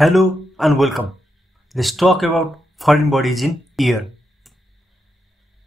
Hello and welcome. Let's talk about foreign bodies in ear.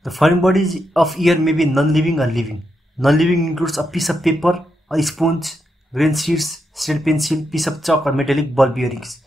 The foreign bodies of ear may be non-living or living. Non-living includes a piece of paper, a sponge, grain seeds, shell pencil, piece of chalk or metallic ball bearings.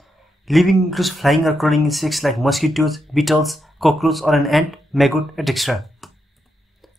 Living includes flying or crawling insects like mosquitoes, beetles, cockroach or an ant, maggot, etc.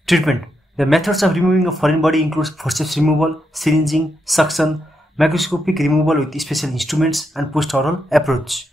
Treatment The methods of removing a foreign body includes forceps removal, syringing, suction, microscopic removal with special instruments, and post-aural approach.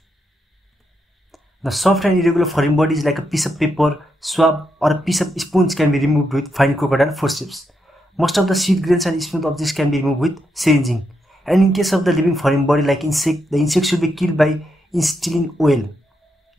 The soft and irregular foreign bodies like a piece of paper, swab, or a piece of sponge can be removed with fine crocodile forceps. Most of the seed grains and smooth objects can be removed with syringing. And in case of the living foreign body like insect, the insect should be killed by instilling oil,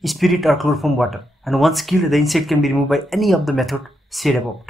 spirit or chloroform water. And once killed, the insect can be removed by any of the method said above.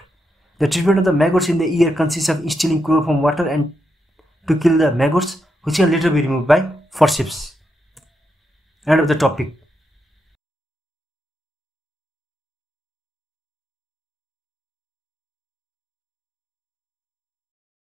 The treatment of the maggots in the ear consists of instilling chloroform water and to kill the maggots which can later be removed by forceps. End of the topic.